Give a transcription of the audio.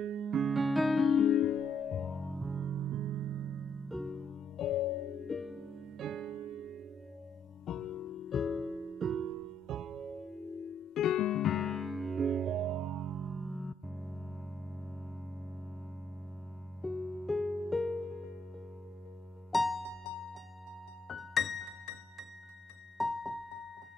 Mm.